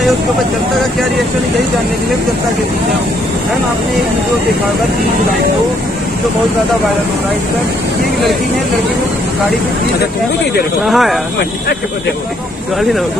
आए उसके ऊपर जनता का क्या रिएक्शन है यही जानने के लिए जनता के बीच है मैम आपने एक वीडियो देखा होगा तीन जुलाई को जो बहुत ज़्यादा वायरल हो रहा है इस पर एक लड़की ने लड़की को गाड़ी पे तीन हाँ हो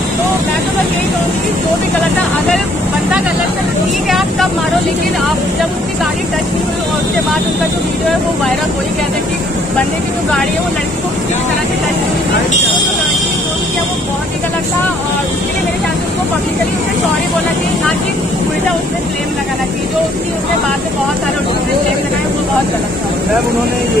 तो मैं तो बस यही कहूँगी कि जो भी गलत है अगर बंदा गलत है तो ठीक है आप तब मारो लेकिन आप जब उसकी गाड़ी टच नहीं हुई और उसके बाद उनका जो वीडियो है वो वायरल हो ही गया था कि बंदे की जो गाड़ी है वो लड़की को किसी भी तरह से टच नहीं हुई थी तो जो लड़की ने जो भी किया वो बहुत ही गलत था और उसके लिए मेरे ख्याल से उसको पब्लिकली उसे सॉरी बोलना चाहिए ना कि उल्टा उसने ब्लेम लगाना चाहिए जो उसकी, उसने बाद में बहुत सारे उसने ब्लेम लगाए, वो बहुत गलत था। मैम, उन्होंने ये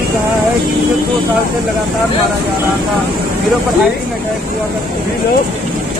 भी कहा है कि मुझे दो साल से लगातार मारा जा रहा था। मेरे ऊपर हाइटिंग अटैक हुआ था। सभी लोग,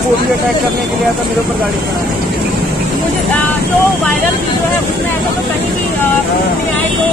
वो भी अटैक करने के लिए था मेरे ऊपर गाड़ी चला मुझे अ, जो वायरल वीडियो है उसमें ऐसा तो कहीं भी अ, नहीं आया जो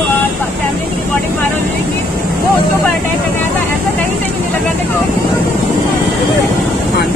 फैमिली की रिकॉर्डिंग वायरल हुई कि वो उसके ऊपर अटैक करने आया था ऐसा कहीं से भी नहीं लगा था कि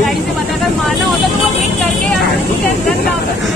गाड़ी से बता अगर मारना होता तो वो हिट करके या ठीक है गन डाल करके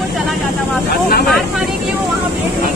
वो चला जाता वहाँ पे वो मार खाने के लिए वो वहाँ वेट नहीं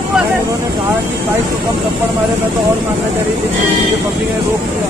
और जब उन्होंने कहा कि बाइक को कम थप्पड़ मारे मैं तो और मारना रही थी पब्लिक ने रोक दिया।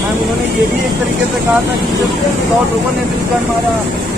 मैम उन्होंने ये भी एक तरीके से कहा था कि जब सौ लोगों ने मिलकर मारा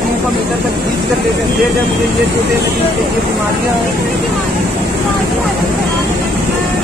उनका मीटर तक खींच कर लेते दे दे मुझे ये चोटें लगी ये बीमारियाँ हैं।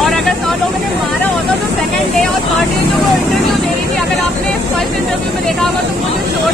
और अगर सौ लोगों ने मारा होता तो सेकंड डे और थर्ड डे जो वो इंटरव्यू दे रही थी अगर आपने फ़र्स्ट इंटरव्यू में देखा होगा तो मुझे शोर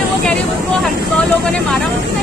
थे वो कह रही है उसको हर सौ लोगों ने मारा। उसने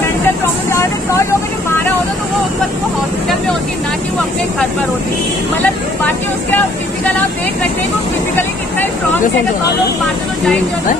मेंटल प्रॉब्लम जा रहा था सौ लोगों ने मारा होता तो वो उस वक्त वो हॉस्पिटल में होती ना कि वो अपने घर पर होती। मतलब बाकी उसका फ़िज़िकल आप देख सकते हैं वो फिजिकली कितना स्ट्रॉन्ग है सौ लोग मारते तो जाएँगे hmm?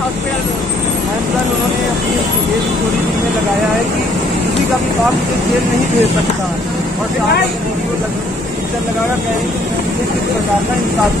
हॉस्पिटल में उन्होंने अपनी देश में लगाया है कि किसी का भी काम मुझे जेल नहीं भेज सकता। और पिक्चर लगाकर कह रही किस प्रकार का इंसाफ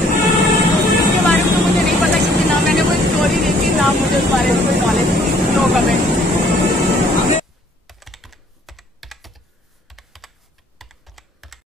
इसके बारे में तो मुझे नहीं पता क्योंकि ना मैंने कोई स्टोरी देखी